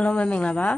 အလုံးပဲမင်္ဂလာပါ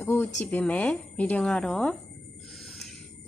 အခုကြည့်ပေးမယ် reading ကတော့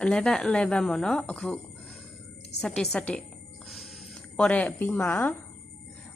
11 11ပေါ့နော်အခု17 17ပေါ်တဲ့အပြီးမှာ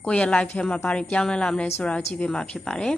ကိုယ့်ရဲ့ live ထဲမှာဘာတွေပြောင်းလဲလာမလဲဆိုတာကိုကြည့်ပေးမှာဖြစ်ပါတယ်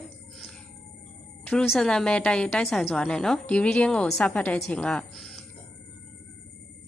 ထူးထူးဆန်းဆန်းပဲတိုက်တိုက်ဆိုင်စွာနဲ့နော်ဒီ reading ကိုစဖတ်တဲ့အချိန်က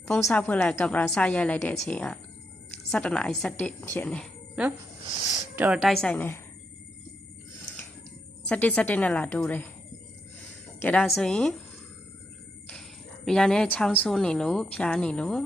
ဖုန်းစဖွင့်လိုက်ကင်မရာစရိုက်လိုက်တဲ့အချိန်က7နာရီ7ဖြစ်နေနော်တော်တော်တိုက်ဆိုင်နေ 7 7နဲ့လာတိုးတယ်ကဲဒါဆိုရင်ရီယာနဲ့ချောင်းဆိုးနေလို့ဖျားနေလို့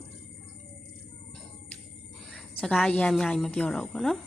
စကားအများအများကြီးမပြောတော့ဘူးเนาะ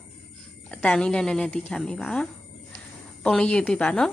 အတန်လေးလည်းနည်းနည်းသိခံမိပါပုံလေးရွေးပြပါเนาะ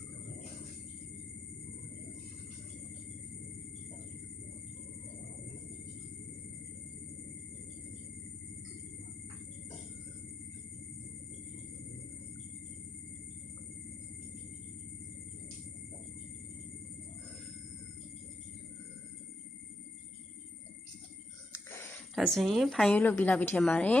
ဒါဆိုရင်ဖိုင်ယူလုပ်ပြီးလာပြီထင်ပါတယ်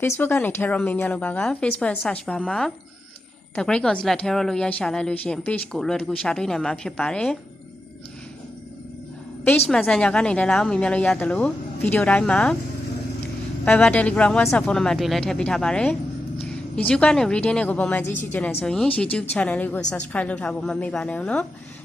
Facebook ကနေ Terror မေးမြန်းလို့ပါက Facebook search bar မှာ The Great Godzilla Terror လို့ရိုက်ရှာလိုက်လို့ရှိရင် page ကိုလွယ်တကူရှာတွေ့နိုင်မှာဖြစ်ပါတယ် page messenger ကနေလည်းလောက်မေးမြန်းလို့ရတယ်လို့ဗီဒီယိုတိုင်းမှာ Viber Telegram WhatsApp ဖုန်းနံပါတ်တွေလည်းထည့်ပေးထားပါတယ် YouTube ကနေ reading တွေကိုပုံမှန်ကြည့်ရှုကြနေဆိုရင် YouTube channel လေးကို subscribe လုပ်ထားဖို့မမေ့ပါနဲ့ဦးနော်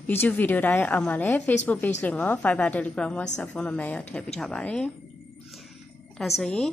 YouTube ဗီဒီယိုတိုင်းအောက်မှာလည်း Facebook page link ကို Viber Telegram WhatsApp ဖုန်းနံပါတ်ရထည့်ပေးထားပါတယ်ဒါဆိုရင်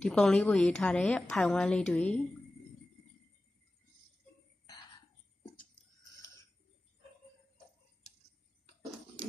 ဒီပုံလေးကိုရေးထားတဲ့ဖိုင်ဝမ်းလေးတွေ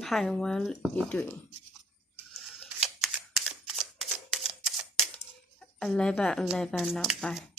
ဖိုင်ဝမ်းလေးတွေ11 11နောက်ပိုင်း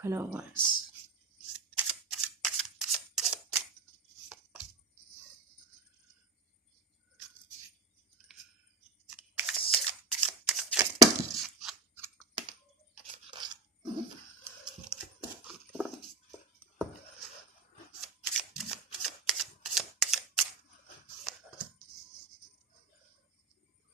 ခွန်း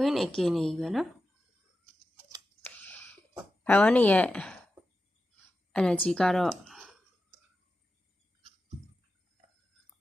queen အကင်းနေပြီပဲနော်ဖိုင်ဝမ်နေရဲ့ energy ကတော့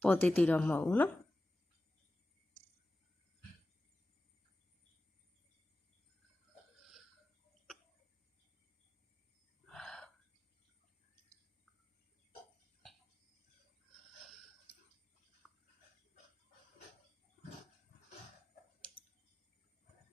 ပေါ်သေးသေးတော့မဟုတ်ဘူးနော်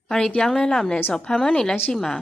ဘာတွေပြောင်းလဲလာမလဲဆိုတော့ဖန်မန်းနေလက်ရှိမှာ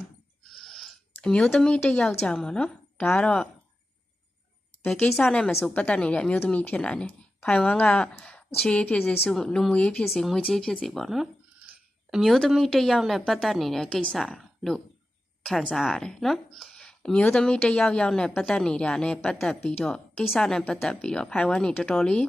အမျိုးသမီးတစ်ယောက်ကြောင့်ပေါ့နော်ဒါကတော့ဘယ်ကိစ္စနဲ့မဆိုပတ်သက်နေတဲ့အမျိုးသမီးဖြစ်နိုင်တယ်ဖိုင်ဝမ်ကအခြေရေးဖြစ်စေစုလူမှုရေးဖြစ်စေငွေကြေးဖြစ်စေပေါ့နော်အမျိုးသမီးတစ်ယောက်နဲ့ပတ်သက်နေတဲ့ကိစ္စလို့ခံစားရတယ်နော်အမျိုးသမီးတစ်ယောက်ယောက်နဲ့ပတ်သက်နေတာနဲ့ပတ်သက်ပြီးတော့ကိစ္စနဲ့ပတ်သက်ပြီးတော့ဖိုင်ဝမ်နေတော်တော်လေး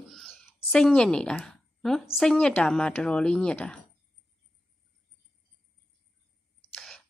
စိတ်ညစ်နေတာနော်စိတ်ညစ်တာမှတော်တော်လေးညစ်တာ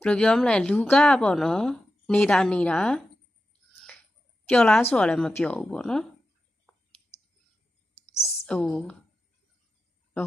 ဘယ်လိုပြောမလဲလူကပေါ့နော်နေတာနေတာပျော်လားဆိုတော့လည်းမပျော်ဘူးပေါ့နော်ဟို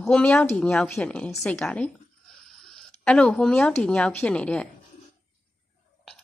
ဟိုမရောက်ဒီမြောက်ဖြစ်နေတယ်စိတ်ကလေအဲ့လိုဟိုမရောက်ဒီမြောက်ဖြစ်နေတဲ့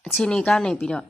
အခြေအနေကနေပြီးတော့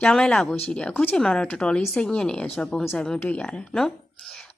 ပြောင်းလဲလာဖို့ရှိတယ်အခုချိန်မှာတော့တော်တော်လေးစိတ်ညစ်နေရဆိုတော့ပုံစံမျိုးတွေ့ရတယ်နော်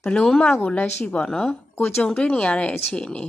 ဘလို့မှကိုလက်ရှိပေါ့နော်ကိုကြုံတွေ့နေရတဲ့အခြေအနေ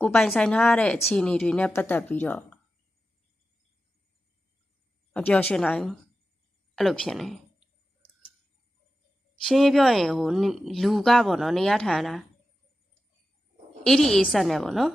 ကိုပိုင်ဆိုင်ထားရတဲ့အခြေအနေတွေနဲ့ပတ်သက်ပြီးတော့မ ပြောရှင်နိုင်ဘူးအဲ့လိုဖြစ်နေရှင်းရပြောရင်ဟိုလူကပေါ့နော်နေရထိုင်တာ ADA ဆက်နေပေါ့နော်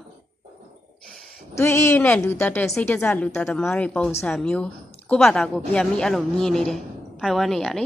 သွေးအေးနဲ့လူတက်တဲ့စိတ်တကြလူတက်သမားတွေပုံစံမျိုးကိုယ့်ဘာသာကိုပြန်ပြီးအဲ့လိုမြင်နေတယ်ဖိုင်ဝမ်းနေရလေ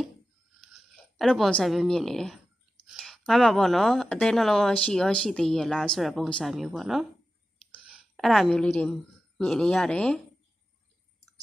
အဲ့လိုပုံစံမျိုးမြင်နေတယ်ငါမှပေါ့နော်အသေးနှလုံးရောရှိရောရှိသေးရဲ့လားဆိုတဲ့ပုံစံမျိုးပေါ့နော်အဲ့ဒါမျိုးလေးတွေမြင်နေရတယ်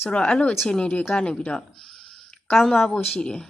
ဆိုတော့အဲ့လိုအခြေအနေတွေကနေပြီးတော့ကောင်းသွားဖို့ရှိတယ်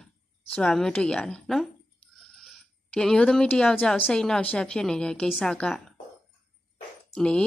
ဆိုတာမျိုးတွေ့ရတယ်နော်ဒီအမျိုးသမီးတစ်ယောက်ကြောင့်စိတ်နှောက်ယှက်ဖြစ်နေတဲ့ကိစ္စကနေ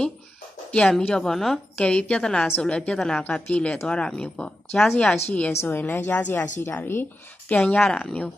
ပြန်ပြီးတော့ပေါ့နော်ကယ်ပြီးပြဿနာဆိုလဲပြဿနာကပြည်လဲသွားတာမျိုးပေါ့ရစရာရှိရဲဆိုရင်လည်းရစရာရှိတာတွေပြန်ရတာမျိုး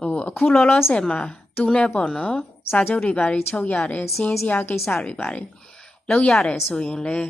ဟိုအခုလောလောဆယ်မှာသူနဲ့ပေါ့နော်စာချုပ်တွေပါတွေချုပ်ရတယ်စင်းစရာကိစ္စတွေပါတွေလောက်ရတယ်ဆိုရင်လည်း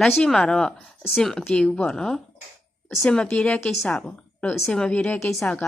လက်ရှိမှာတော့အဆင်မပြေဘူးပေါ့နော်အဆင်မပြေတဲ့ကိစ္စပေါ့လို့အဆင်မပြေတဲ့ကိစ္စက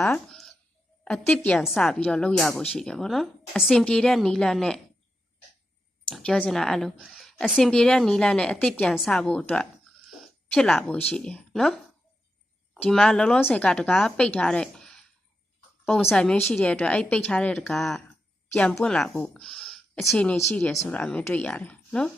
အတစ်ပြန်စပြီးတော့လုပ်ရဖို့ရှိတယ်ပေါ့နော်အဆင်ပြေတဲ့နီလန်းနဲ့ပြောချင်တာအဲ့လိုအဆင်ပြေတဲ့နီလန်းနဲ့အတစ်ပြန်စဖို့အတွက်ဖြစ်လာဖို့ရှိတယ်နော်ဒီမှာလောလောဆယ်ကတကားပိတ်ထားတဲ့ပုံစံမျိုးရှိတဲ့အတွက်အဲ့ပိတ်ထားတဲ့တကားပြန်ပွင့်လာဖို့အခြေအနေရှိတယ်ဆိုတာမျိုးတွေ့ရတယ်နော်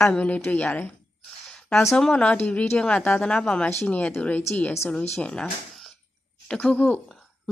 အဲ့မျိုးလေးတွေ့ရတယ် နောက်ဆုံးပေါ့နော်ဒီ reading ကသာသနာပေါ်မှာရှိနေတဲ့သူတွေကြည့်ရဆိုလို့ရှိရင်တော့တခုခု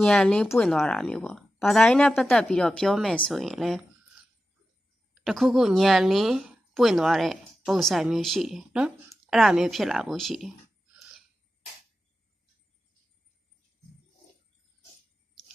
ညံလင်းပွင့်သွားတာမျိုးပေါ့ဘာသာရေးနဲ့ပတ်သက်ပြီးတော့ပြောမယ်ဆိုရင်လည်းတခုခုညံလင်းပွင့်သွားတဲ့ပုံစံမျိုးရှိတယ်နော်အဲ့ဒါမျိုးဖြစ်လာဖို့ရှိတယ်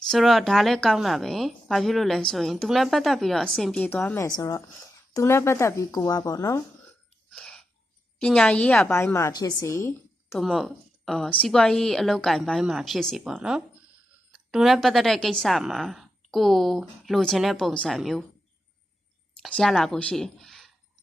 ဆိုတော့ဒါလည်းကောင်းတာပဲဘာဖြစ်လို့လဲဆိုရင်သူနဲ့ပတ်သက်ပြီးတော့အဆင်ပြေသွားမယ်ဆိုတော့သူနဲ့ပတ်သက်ပြီးကိုကပေါ့နော် ပညာရေးရာဘိုင်းမှာဖြစ်စေသို့မဟုတ်အော်စီးပွားရေးအလုပ်ကိုင်ဘိုင်းမှာဖြစ်စေပေါ့နော်သူနဲ့ပတ်သက်တဲ့ကိစ္စမှာကိုလိုချင်တဲ့ပုံစံမျိုးရလာဖို့ရှိ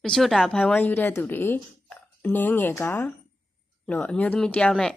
တယ်တချို့ဒါဘိုင်ဝမ်ယူတဲ့သူတွေအနည်းငယ်ကလို့အမျိုးသမီးတယောက်နဲ့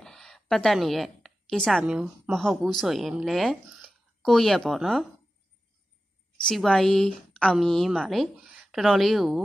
ပတ်သက်နေတဲ့ကိစ္စမျိုးမဟုတ်ဘူးဆိုရင်လည်းကိုယ့်ရဲ့ပေါ့နော်စီးပွားရေးအောင်မြင်ရေးမှာလေတော်တော်လေးကို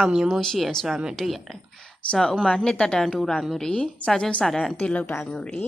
အောင်မြင်မှုရှိရဆိုတာမျိုးတွေ့ရတယ်ဆိုတော့ဥမာနှစ်သက်တမ်းတိုးတာမျိုးတွေစာချုပ်စာတမ်းအသစ်လောက်တာမျိုးတွေ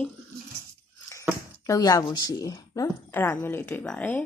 လောက်ရဖို့ရှိရနော်အဲ့ဒါမျိုးလေးတွေ့ပါတယ်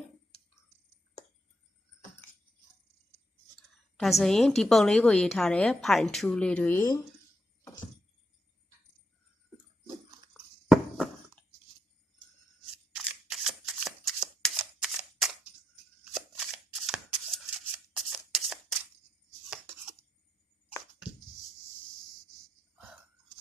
ဒါဆိုရင်ဒီပုံလေးကိုရေးထားတဲ့ fine tool လေးတွေ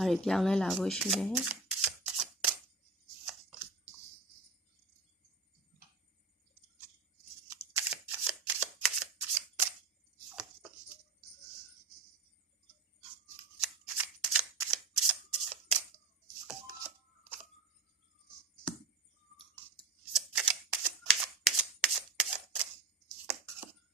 ဘာတွေပြောင်းလဲလာဖို့ရှိလဲ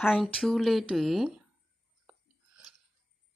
ဖိုင်2လေးတွေ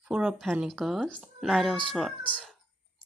Four of Pentacles Knight of Swords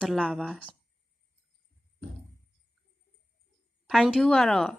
The Lovers ဖိုင်2ကတော့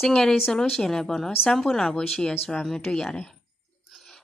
စင်ငယ်တွေဆိုလို့ရှိရင်လည်းပေါ့နော်စမ်းပွင့်လာဖို့ရှိရဆိုတာမျိုးတွေ့ရတယ်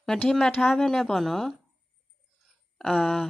မထင်မှတ်ထားဘဲနဲ့ပေါ့နော်အာ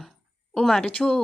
ဥမာတချို့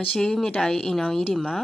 အရှိမြစ်တာကြီးအိမ်အောင်ကြီးတွေမှာ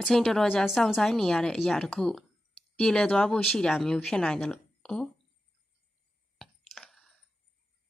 အချိန်တော်တော်ကြာစောင့်ဆိုင်နေရတဲ့အရာတခုပြေလည်သွားဖို့ရှိတာမျိုးဖြစ်နိုင်တယ်လို့ဟုတ်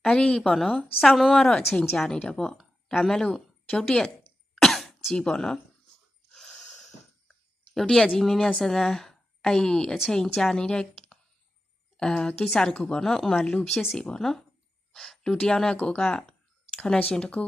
အဲ့ဒီပေါ့နော်စောင့်တော့ကတော့အချိန်ကြာနေတယ်ပေါ့ဒါမဲ့လို့ရုတ်တရက်ကြီးပေါ့နော်ရုတ်တရက်ကြီးမြင်းမြတ်ဆန်းဆန်းအဲ့ဒီအချိန်ကြာနေတဲ့အာကိစ္စတခုပေါ့နော်ဥမာလူဖြစ်စီပေါ့နော်လူတယောက်နဲ့ကိုက connection တခု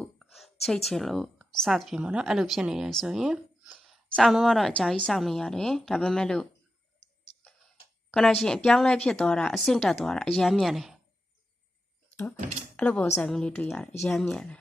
ချိတ်ချင်လို့စသဖြင့်ပေါ့နော်အဲ့လိုဖြစ်နေတယ်ဆိုရင်စောင့်တော့ကတော့အကြာကြီးစောင့်နေရတယ်ဒါပေမဲ့လို့ connection အပြောင်းလဲဖြစ်သွားတာအဆင့်တက်သွားတာအယမ်းမြန်တယ် နော်အဲ့လိုပုံစံမျိုးလေးတွေ့ရတယ်အယမ်းမြန်တယ်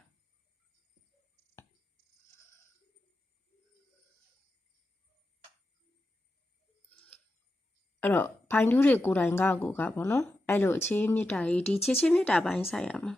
အဲ့တော့ဖိုင်တူးတွေကိုယ်တိုင်ကကိုကပေါ့နော်အဲ့လိုအခြေမြစ်တာကြီးဒီချစ်ချင်းမြစ်တာပိုင်းဆိုင်ရမှာ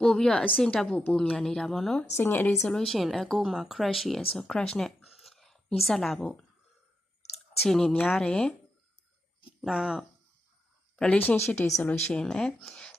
ပို့ပြီးတော့အဆင့်တက်ဖို့ပိုမြန်နေတာပေါ့နော်စင်ငယ်လေးဆိုလို့ရှိရင်လည်းကို့မှာ crash ရယ်ဆို crash နဲ့နီးစပ်လာဖို့ခြေနေများတယ်နောက် relationship တွေဆိုလို့ရှိရင်လည်း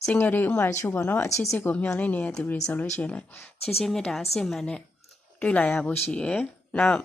ရှင်ငယ်တွေဥမာချို့ပေါ့နော်အချစ်စစ်ကိုမျှော်လင့်နေတဲ့သူတွေဆိုလို့ရှိရင်ချစ်ချင်းမေတ္တာအစစ်မှန်နဲ့တွေ့လာရဖို့ရှိရယ်နောက်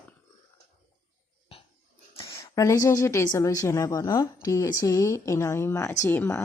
relationship တွေဆိုလို့ရှိရင်လည်းပေါ့နော်ဒီအခြေအိမ်တော်ကြီးမှာအခြေအမှာ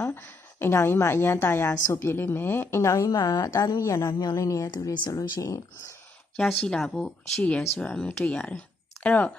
အိမ်တော်ကြီးမှာအရန်တာယာဆိုပြလိမ့်မယ်အိမ်တော်ကြီးမှာတာသမီရန်တာမျှော်လင့်နေတဲ့သူတွေဆိုလို့ရှိရင်ရရှိလာဖို့ရှိရယ်ဆိုတာမျိုးတွေ့ရတယ်အဲ့တော့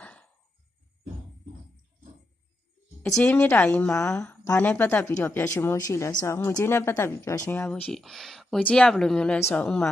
အခြေမေတ္တာကြီးမှာဘာနဲ့ပတ်သက်ပြီးတော့ပျော်ရွှင်မှုရှိလဲဆိုတော့ငွေကြေးနဲ့ပတ်သက်ပြီးပျော်ရွှင်ရဖို့ရှိငွေကြေးရဘယ်လိုမျိုးလဲဆိုတော့ဥမာ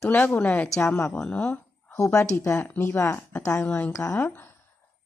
သူနဲ့ကိုယ်နဲ့ကြားမှာပေါ့နော်ဟိုဘက်ဒီဘက်မိဘအတိုင်းဝိုင်းက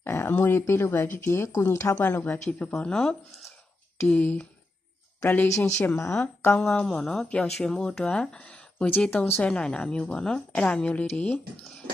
အဲအမွေတွေပေးလို့ပဲဖြစ်ဖြစ်ကိုညီထောက်ပံ့လို့ပဲဖြစ်ဖြစ်ပေါ့နော်ဒီ relationship မှာကောင်းကောင်းပေါ့နော်ပျော်ရွှင်မှုအတွက်ငွေကြေးသုံးစွဲနိုင်တာမျိုးပေါ့နော်အဲ့ဒါမျိုးလေးတွေ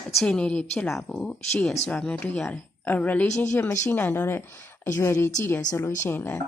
အခြေအနေတွေဖြစ်လာဖို့ရှိရဆိုတာမျိုးတွေ့ရတယ်အဲ relationship မရှိနိုင်တော့တဲ့ အရွယ်တွေကြည့်တယ်ဆိုလို့ရှိရင်လည်း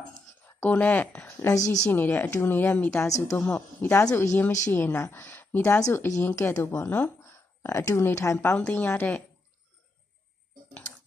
ကိုနဲ့လက်ရှိရှိနေတဲ့အတူနေတဲ့မိသားစုသို့မဟုတ်မိသားစုအရင်မရှိရင်လားမိသားစုအရင်ကဲ့သို့ပေါ့နော်အတူနေထိုင်ပေါင်းသင်းရတဲ့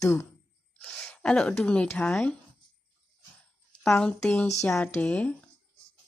သူအဲ့လိုအတူနေထိုင်ပေါင်းတင်ရတဲ့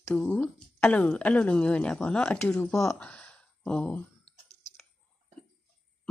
သူအဲ့လိုအဲ့လိုလိုမျိုးနေပေါ့နော်အတူတူပေါ့ဟို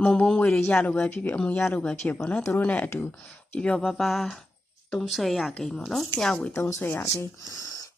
မုံဘုံငွေတွေရလို့ပဲဖြစ်ဖြစ်အမွေရလို့ပဲဖြစ်ပေါ့နော်သူတို့နဲ့အတူပျော်ပျော်ပါပါ သုံးဆွဲရကိန်းပေါ့နော်မျှဝေသုံးဆွဲရကိန်း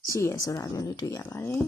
ရှိရဆိုတာမျိုးလေးတွေ့ရပါတယ်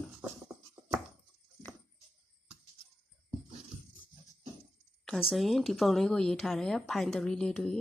ဒါဆိုရင်ဒီပုံလေးကိုရေးထားတဲ့ဖိုင်3လေးတွေ့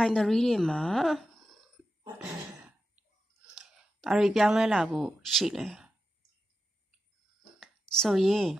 ဖိုင်တရီတွေမှာဘာတွေပြောင်းလဲလာဖို့ရှိလဲဆိုရင်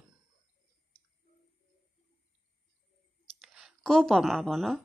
ကိုယ့်ပေါ်မှာပေါ့နော်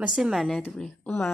မစစ်မှန်တဲ့သူတွေဥမာ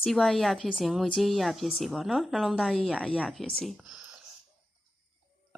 စီးပွားရေးအဖြစ်စေငွေကြေးရေးအဖြစ်စေပေါ့နော်နှလုံးသားရေးအရာအဖြစ်စေ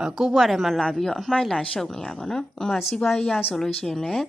အကိုယ့်ဘဝထဲမှာလာပြီးတော့အမိုက်လာရှုပ်နေရပါတော့ဥမာစီးပွားရေးရဆိုလို့ရှိရင်လည်း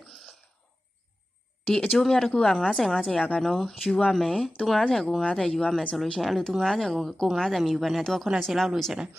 ဒီအကျိုးများတစ်ခုက90 90ရာခိုင်နှုန်းယူရမယ်သူ90ကို90ယူရမယ်ဆိုလို့ရှိရင်အဲ့လိုသူ90ကိုကို90မယူဘဲနဲ့သူက80လောက်လို့ရှင်တယ်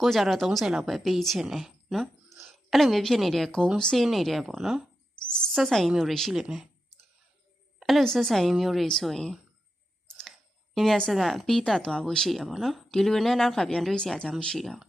ကိုကြတော့30လောက်ပဲပေးချင်တယ်နော်အဲ့လိုမျိုးဖြစ်နေတဲ့ဂုံစင်းနေတယ်ပေါ့နော်ဆက်ဆံရေးမျိုးတွေရှိလိမ့်မယ်အဲ့လိုဆက်ဆံရေးမျိုးတွေဆိုရင်မြင်မြတ်ဆက်ဆံအပြီးတတ်သွားဖို့ရှိရပါတော့ဒီလူတွေနဲ့နောက်ခါပြန်တွေ့စရာအကြောင်းမရှိတော့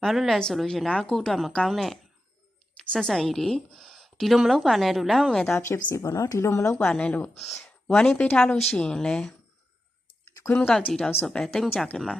ဘာလို့လဲဆိုလို့ရှင်ဒါကကိုယ့်အတွက်မကောင်းတဲ့ဆက်ဆံရေးတွေ ဒီလိုမလုပ်ပါနဲ့လို့လက်အောင်ငယ်သားဖြစ်စီပေါ့နော်ဒီလိုမလုပ်ပါနဲ့လို့ဝမ်းနေပေးထားလို့ရှိရင်လဲခွေးမကောက်ကြည့်တော့ဆိုပဲတိတ်မကြခင်မှာ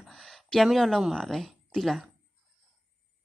ပြန်ပြီးတော့လုံမှာပဲသိလား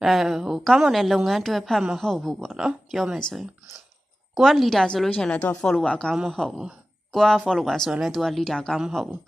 အဲဟိုကောင်းမွန်တဲ့လုပ်ငန်းတွဲဖက်မဟုတ်ဘူးပေါ့နော်ပြောမယ်ဆိုရင်ကိုက leader ဆိုလို့ရှိရင်လည်းသူက follower ကောင်းမဟုတ်ဘူးကိုက follower ဆိုရင်လည်းသူက leader ကောင်းမဟုတ်ဘူး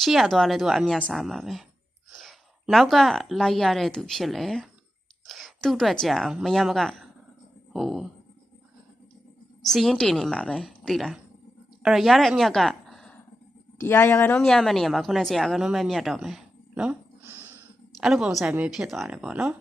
ရှေ့ရသွားလဲသူကအမြတ်စားမှာပဲနောက်ကလိုက်ရတဲ့သူဖြစ်လေသူ့အတွက်ကြအောင်မရမကဟို စီရင်တင်နေမှာပဲသိလားအဲ့တော့ရတဲ့အမြတ်ကဒီရာရာကတော့မြတ်မနေရမှာ90ရာကတော့မဲ့မြတ်တော့မယ်နော်အဲ့လိုပုံစံမျိုးဖြစ်သွားတယ်ပေါ့နော်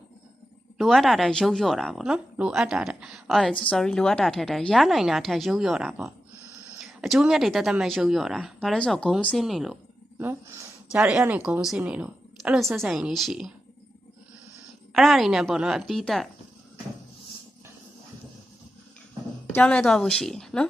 လိုအပ်တာတဲ့ရုပ်ရော့တာပေါ့နော်လိုအပ်တာတဲ့အော် sorry လိုအပ်တာထက်တဲ့ရနိုင်တာထက်ရုပ်ရော့တာပေါ့အကျိုးမြတ်တွေတတ်တတ်မဲ့ရုပ်ရော့တာဘာလဲဆိုတော့ဂုံစင်းနေလို့နော်ဂျားတွေကနေဂုံစင်းနေလို့အဲ့လိုဆက်ဆံရင်လေးရှိတယ်အဲ့ဒါတွေနဲ့ပေါ့နော်အပြီးသက် ပြောင်းလဲသွားဖို့ရှိတယ်နော်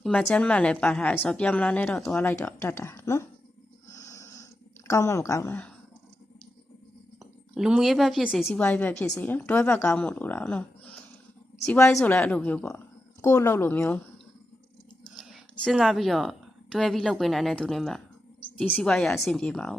ဒီမှာကျမ်းမှန်လည်းပါထားရဆိုတော့ပြန်မလာနဲ့တော့သွားလိုက်တော့တတ်တာနော်ကောင်းမှမကောင်းလားလူမှုရေးဘက်ဖြစ်စေစီးပွားရေးဘက်ဖြစ်စေနော်တွဲဘက်ကောင်းမို့လို့တော့နော်စီးပွားရေးဆိုလည်းအဲ့လိုမျိုးပေါ့ကိုယ်လှုပ်လို့မျိုးစဉ်းစားပြီးတော့တွဲပြီးလုပ်ပေးနိုင်တဲ့သူတွေမှာဒီစီးပွားရေးအဆင်ပြေမှာ哦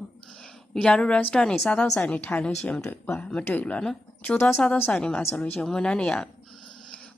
ဒီလာတို့ restaurant နေစားတော့ဆိုင်နေထိုင်လို့ရှိရင်မတွေ့ဘူးမတွေ့ဘူးလားနော်ချိုးသောစားတော့ဆိုင်နေမှာဆိုလို့ရှိရင်ဝန်ထမ်းတွေက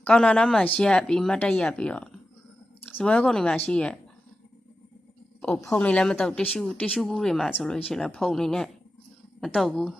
ကောင်တာနားမှာရက်ပြီးမတ်တက်ရက်ပြီးတော့စပွဲကုန်တွေမှာရှိရဲ့ဟိုဖုန်တွေလည်းမတော့တ िश ူတ िश ူဘူးတွေမှာဆိုလို့ရှိရင်လည်းဖုန်တွေနဲ့မတော့ဘူး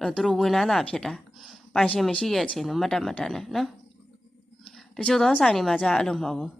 အဲသူတို့ဝန်ထမ်းတာဖြစ်တာဘ ပိုင်ရှင်မရှိတဲ့အချိန်တော့မတ်တက်မတ်တက်နဲ့နော်တချို့သောဆိုင်တွေမှာကြာအဲ့လိုမဟုတ်ဘူး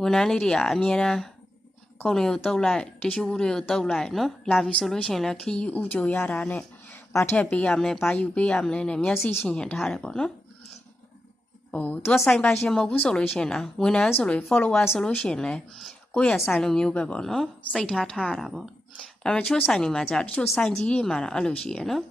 ဝန်ထမ်းလေးတွေကအမြဲတမ်းခုံတွေကိုတုပ်လိုက်တ िश ူဘူးတွေကိုတုပ်လိုက်နော်လာပြီဆိုလို့ရှိရင်လည်းခီးဥကြိုရတာနဲ့ဘာထက်ပေးရမလဲဘာယူပေးရမလဲနဲ့မျက်စိရှင်ရှင်ထားတယ်ပေါ့နော် ဟိုသူကဆိုင်ပိုင်ရှင်မဟုတ်ဘူးဆိုလို့ရှိရင်တော့ဝန်ထမ်းဆိုလို့ follower ဆိုလို့ရှိရင်လည်းကိုယ့်ရဲ့ဆိုင်လိုမျိုးပဲပေါ့နော်စိတ်ထားထားရတာပေါ့ဒါပေမဲ့တချို့ဆိုင်တွေမှာကြာတချို့ဆိုင်ကြီးတွေမှာတော့အဲ့လိုရှိရနော်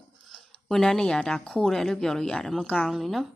ဝန်ထမ်းနေရတာခိုးတယ်လို့ပြောလို့ရတယ်မကောင်းဘူးနော်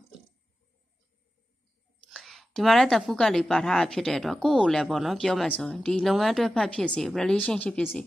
ဒီမှာလည်းတဖူးကလေးပါထားတာဖြစ်တဲ့အတွက်ကိုယ့်ကိုလည်းပေါ့နော်ပြောမှဆိုရင်ဒီလုပ်ငန်းတွဲဖက်ဖြစ်စေ relationship ဖြစ်စေ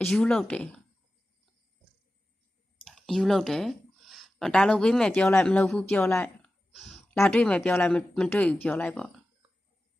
အယူလုပ်တယ်အယူလုပ်တယ်ဒါလုပ်ပေးမယ်ပြောလိုက်မလုပ်ဘူးပြောလိုက် လာတွေ့မယ်ပြောလိုက်မတွေ့ဘူးပြောလိုက်ပေါ့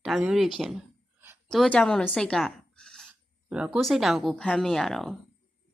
ဒါမျိုးတွေဖြစ်နေသူကကြောင့်မလို့စိတ်ကပြီးတော့ကိုယ်စိတ်တောင်ကိုဖမ်းမရတော့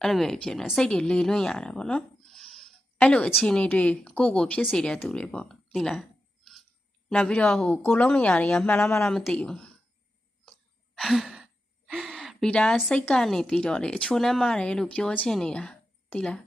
အဲ့လိုမျိုးဖြစ်နေစိတ်တွေလေလွင့်ရတယ်ပေါ့နော်အဲ့လိုအခြေအနေတွေကိုယ့်ကိုဖြစ်စေတဲ့သူတွေပေါ့သိလားနောက်ပြီးတော့ဟိုကိုလုံးနေရတွေကမှန်လားမလားမသိဘူးရီဒါစိတ်ကနေပြီးတော့လေအချိုးနဲ့မတယ်လို့ပြောချင်နေတာသိလား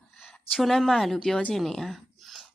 အချိုးနဲ့မတယ်လို့ပြောချင်နေတာ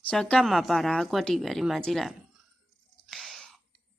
ဆိုတော့ကတ်မှာပါတာကွက်တိပဲဒီမှာကြည့်လိုက်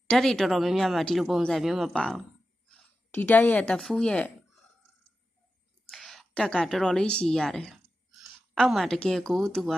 ဓာတ်တွေတော်တော်များများမှာဒီလိုပုံစံမျိုးမပါဘူးဒီဓာတ်ရဲ့တဖူးရဲ့ကတ်ကတော်တော်လေးရှည်ရတယ်အောက်မှာတကယ်ကိုသူက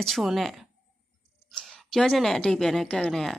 အချွန်နဲ့ပြောချင်တဲ့အတိတ်ပဲနဲ့ကတ်ကနေက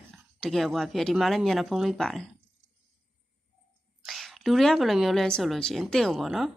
တကယ်ဘွားဖြစ်ဒီမှာလည်းမျက်နှာဖုံးလေးပါတယ်လူတွေကဘယ်လိုမျိုးလဲဆိုလို့ရှိရင်တင့်အောင်ပေါ့နော်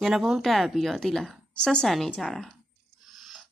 မျက်နှာဖုံးတက်ပြီးတော့သိလားဆက်ဆံနေကြတာ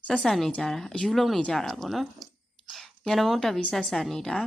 ဆက်ဆံနေကြတာအယူလုံးနေကြတာပေါ့နော်မျက်နှာဖုံးတက်ပြီးဆက်ဆံနေတာ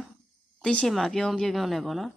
သိရှိမှပြုံးပြုံးပြုံးနေပေါ့နော်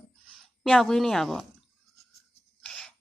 မြောက်ပွေးနေရပေါ့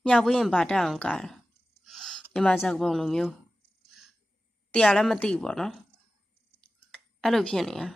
မြောက်ပွေးရင်ဗာတက်အောင်ကားမြန်မာစကားပုံလိုမျိုးတရားလည်းမသိဘူးပေါ့နော်အဲ့လိုဖြစ်နေတာ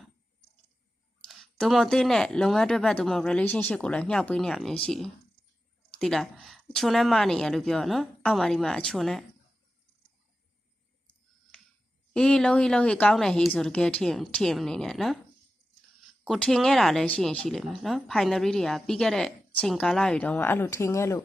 သူမသိတဲ့လုပ်ငန်းတွဲဘက်သူမ relationship ကိုလည်းမြှောက်ပေးနေရမျိုးရှိတယ်။သိလားအချွန်နဲ့မနေရလို့ပြောနော်။အောက်မှာဒီမှာအချွန်နဲ့အေးလှုပ်ဟိလှုပ်ဟိကောင်းတယ်ဟိဆိုတကယ်ထင်ထင်နေနဲ့နော်။ ကိုထင်ခဲ့တာလည်းရှိရင်ရှိလိမ့်မယ်နော်။ finery တွေကပြီးခဲ့တဲ့ချိန်ကာလတွေတုန်းကအဲ့လိုထင်ခဲ့လို့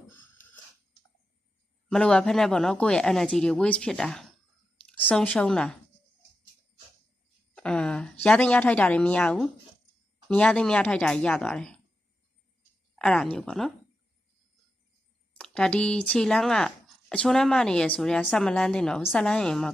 မလိုအပ်ဖက်နဲ့ပေါ့နော်ကိုယ့်ရဲ့ energy တွေ waste ဖြစ်တာဆုံးရှုံးတာအာရတဲ့ရထိုက်တာတွေမရဘူးမရသိမရထိုက်တာရသွားတယ်အဲ့ဒါမျိုးပေါ့နော်ဒါဒီခြေလန်းကအချိုးနှမ်းမနေရဆိုရဲဆက်မလန်းတင်တော့ဆက်လန်းရင်မှ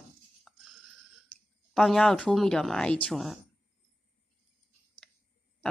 ပေါင်ညာကိုထိုးမိတော့မှအဲ့ချုံ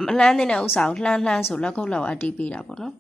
မလန်းတဲ့ဥစ္စာကိုလှမ်းလှမ်းဆိုလက်ကုပ်လောက်အတီးပေးတာပေါ့နော်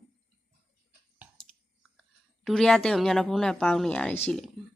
လူတွေကတဲ့မျက်နှာဖုံးနဲ့ပေါင်းနေရတယ်ရှိလိမ့်မယ်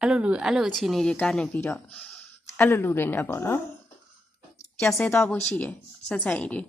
အဲ့လိုလူအဲ့လိုအခြေအနေတွေကနေပြီးတော့အဲ့လိုလူတွေနဲ့ပေါ့နော်ပြတ်ဆဲသွားဖို့ရှိတယ်ဆက်ဆက်ရည်တွေ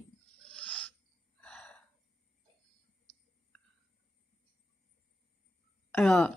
အဲ့တော့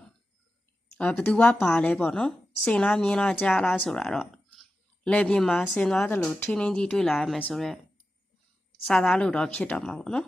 ဘယ်သူကပါလဲပေါ့နော်စင်လားမြင်လားကြားလားဆိုတာတော့ လေပြင်းမှာဆင်သွားသလိုထင်းထင်းကြီးတွေ့လာရမယ်ဆိုတော့စာသားလို့တော့ဖြစ်တော့မှာပေါ့နော်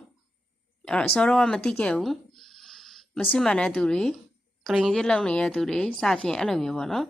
အဲ့တော့အစောတော့မသိခဲ့ဘူးမစစ်မှန်တဲ့သူတွေကရင်ကြီးလုံနေတဲ့သူတွေစဖြင့်အဲ့လိုမျိုးပေါ့နော်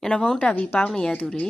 ညနေဖုံးတက်ပြီးပေါင်းနေတဲ့သူတွေ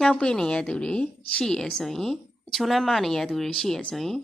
ညှောက်ပိနေတဲ့သူတွေရှိရဆိုရင်အချုံနဲ့မနေတဲ့သူတွေရှိရဆိုရင်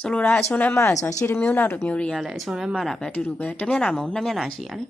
ဆိုလိုတာအချုံနဲ့မရဆိုတာရှည်တစ်မျိုးနောက်တစ်မျိုးတွေကလည်းအချုံနဲ့မတာပဲအတူတူပဲတစ်မျက်နှာမဟုတ်နှစ်မျက်နှာရှိရလေ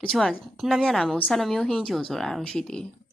တချို့ကနှစ်မျက်နှာမဟုတ်ဆယ်နှစ်မျိုးဟင်းချိုဆိုတာတော့ရှိသေးတယ်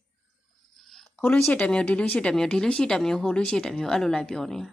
ဟိုလူရှိတစ်မျိုးဒီလူရှိတစ်မျိုးဒီလူရှိတစ်မျိုးဟိုလူရှိတစ်မျိုးအဲ့လိုလိုက်ပြောနေတာ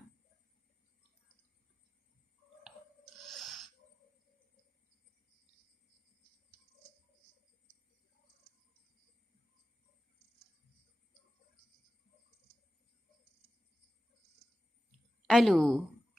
အဲ့လို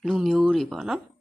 လူမျိုးတွေပေါ့နော်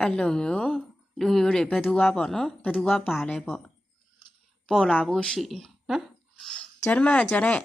အဲ့လိုမျိုးလူမျိုးတွေဘယ်သူကပေါ့နော်ဘယ်သူကပါလဲပေါ့ပေါ်လာဖို့ရှိတယ်နော်ဂျာမန်ဂျာနဲ့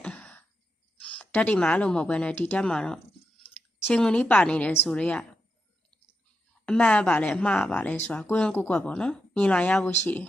ဓာတ်ဒီမှာလို့မဟုတ်ဘဲနဲ့ဒီတက်မှာတော့ချင်းဝင်လေးပါနေတယ်ဆိုတော့အမှန်ပါလဲအမှားပါလဲဆိုတာကိုရင်ကိုကွက်ပေါ့နော်မြင်လာရဖို့ရှိတယ်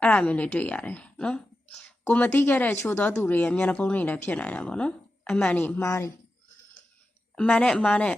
အဲ့ဒါမျိုးလေးတွေ့ရတယ်နော်ကိုမသိခဲ့တဲ့ချိုးသောသူတွေရဲ့မျက်နှာဖုံးတွေလည်းဖြစ်နိုင်တာပေါ့နော်အမှန်နေမှားတယ်အမှန်နဲ့အမှားနဲ့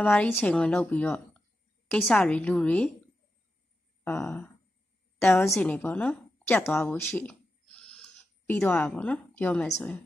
တမာရီချိန်ဝင်လုပ်ပြီးတော့ကိစ္စတွေလူတွေအာတန်ဝန်းစင်တွေပေါ့နော်ပြတ်သွားဖို့ရှိတယ်ပြီးသွားတာပေါ့နော်ပြောမယ်ဆိုရင်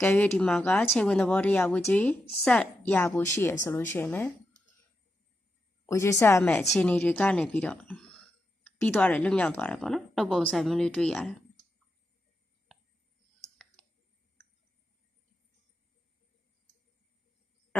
ကဲ၍ဒီမှာကချိန်ဝင်သဘောတရားဝကြီးဆက်ရဖို့ရှိရဆိုလို့ရှိရင်လည်းဝကြီးဆက်ရမယ့်အခြေအနေတွေကနေပြီးတော့ပြီးသွားတယ်လွတ်မြောက်သွားတယ်ပေါ့နော်နှုတ်ပုံစံမျိုးလေးတွေ့ရတယ်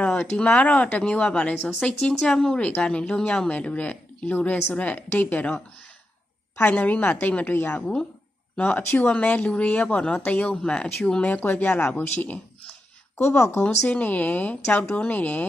တော့ဒီမှာတော့တစ်မျိုးကပါလဲဆိုစိတ်ချင်းချမ်းမှုတွေကနေလွတ်မြောက်မယ်လို့တဲ့လို့တဲ့ဆိုတော့အတိတ်ပဲတော့ finery မှာတိတ်မတွေ့ရဘူးเนาะအဖြူအမဲလူတွေရဲ့ပေါ့เนาะတရုတ်မှန်အဖြူအမဲကွဲပြားလာဖို့ရှိတယ်ကိုယ့်ဘော်ဂုံးစင်းနေတယ်ကြောက်တွန်းနေတယ်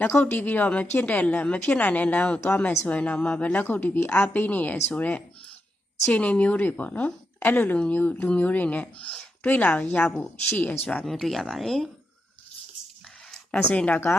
လက်ခုပ်တီးပြီးတော့မဖြစ်တဲ့လမ်းမဖြစ်နိုင်တဲ့လမ်းကိုသွားမယ်ဆိုရင်တော့မှပဲလက်ခုပ်တီးပြီးအားပေးနေတယ်ဆိုတော့ခြေနေမျိုးတွေပေါ့เนาะအဲ့လိုလူမျိုးလူမျိုးတွေနဲ့တွေ့လာရဖို့ရှိရဆိုတာမျိုးတွေ့ရပါတယ် ဒါဆိုရင်ဒါက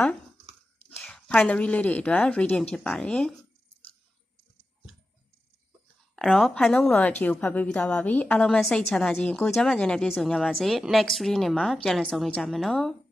finery လေးတွေအတွက် reading ဖြစ်ပါတယ်အဲ့တော့ဖိုင်သုံးလို့အဖြေကိုဖတ်ပေးပြီးသားပါပြီအားလုံးပဲစိတ်ချမ်းသာခြင်းကိုယ်ကျမ်းမာခြင်းနဲ့ပြည့်စုံကြပါစေ next reading မှာပြန်လည်ဆုံတွေ့ကြမယ်နော်